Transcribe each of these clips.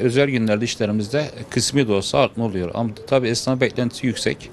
Özel günlerde işlerimizde kısmi de olsa artma oluyor. Ama tabii esnaf beklentisi yüksek.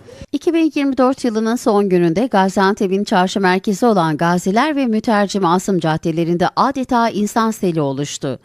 2024 yılının son gününde Gaziantep'in çarşı merkezi olan Gaziler ve Mütercim Asım caddelerinde adeta insan seli oluştu.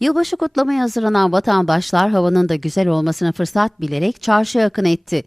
Yılbaşı kutlamaya hazırlanan vatandaşlar havanın da güzel olmasını fırsat bilerek çarşıya akın etti.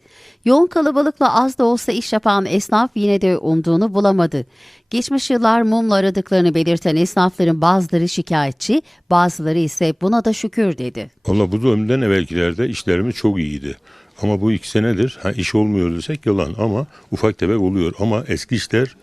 Yoğun kalabalıkla az da olsa iş yapan esnaf yine de umduğunu bulamadı. Geçmiş yıllar mumla aradıklarını belirten esnafların bazıları şikayetçi, bazıları ise buna da şükür dedi. Valla bu dönemden evvelkilerde işlerimiz çok iyiydi. Ama bu iki senedir ha, iş olmuyor desek yalan ama ufak tefek oluyor. Ama eski işler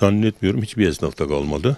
zannetmiyorum hiçbir esnafta kalmadı.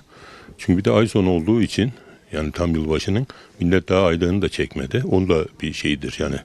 Çünkü bir de ay sonu olduğu için yani tam yılbaşının millet daha aylığını da çekmedi. Onda bir şeydir yani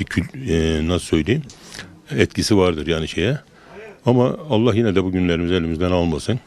bir kül, e, nasıl söyleyeyim etkisi vardır yani şeye. Ama Allah yine de bu günlerimizi elimizden almasın.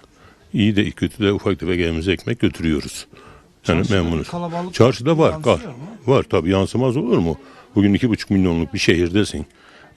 İyi de kötü de ufak tefek evimize ekmek götürüyoruz. Yani Çarşıda memnunuz. Çarşıda var. Var, var tabii yansımaz olur mu? Bugün iki buçuk milyonluk bir şehirdesin.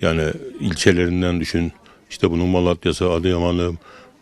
Yani ilçelerinden düşün. İşte bunun Malatya'sı, Adıyaman'ı,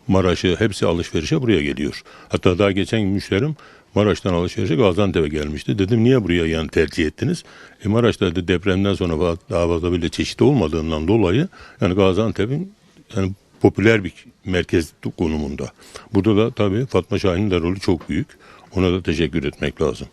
Maraş'ı hepsi alışverişe buraya geliyor. Hatta daha geçen gün müşterim Maraş'tan alışverişe Gaziantep'e gelmişti. Dedim niye buraya yani tercih ettiniz? E Maraş'ta dedi, depremden sonra daha fazla bile çeşit olmadığından dolayı yani Gaziantep'in yani popüler bir merkez konumunda. Burada da tabii Fatma Şahin'in de rolü çok büyük. Ona da teşekkür etmek lazım.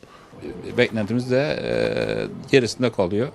Beklentimiz de e, gerisinde kalıyor.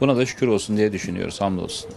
Buna da şükür olsun diye düşünüyoruz. Hamdolsun.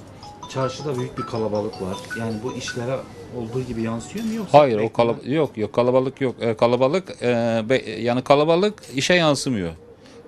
Çarşıda büyük bir kalabalık var. Yani bu işlere olduğu gibi yansıyor mu yoksa? Hayır o kalab yok yok kalabalık yok. E, kalabalık e, be- yani kalabalık işe yansımıyor.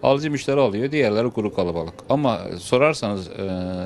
Alıcı müşteri alıyor, diğerleri kuru kalabalık. Ama sorarsanız e,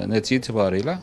netice itibarıyla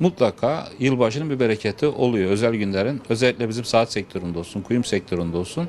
mutlaka yılbaşının bir bereketi oluyor. Özel günlerin özellikle bizim saat sektöründe olsun, kuyum sektöründe olsun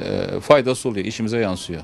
e, faydası oluyor, işimize yansıyor.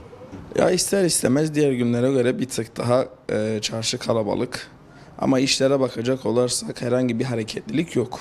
Ya ister istemez diğer günlere göre bir tık daha e, çarşı kalabalık. Ama işlere bakacak olursak herhangi bir hareketlilik yok.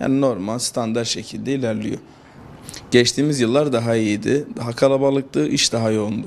Yani normal standart şekilde ilerliyor. Geçtiğimiz yıllar daha iyiydi. Daha kalabalıktı, iş daha yoğundu.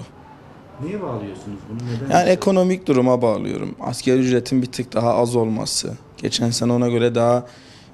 Niye bağlıyorsunuz bunu? Neden? Yani ekonomik duruma bağlıyorum. Asgari ücretin bir tık daha az olması. Geçen sene ona göre daha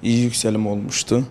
iyi yükselim olmuştu.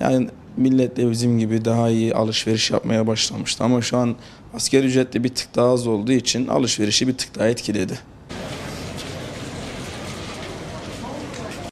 Yani millet de bizim gibi daha iyi alışveriş yapmaya başlamıştı. Ama şu an asgari ücretli bir tık daha az olduğu için alışverişi bir tık daha etkiledi.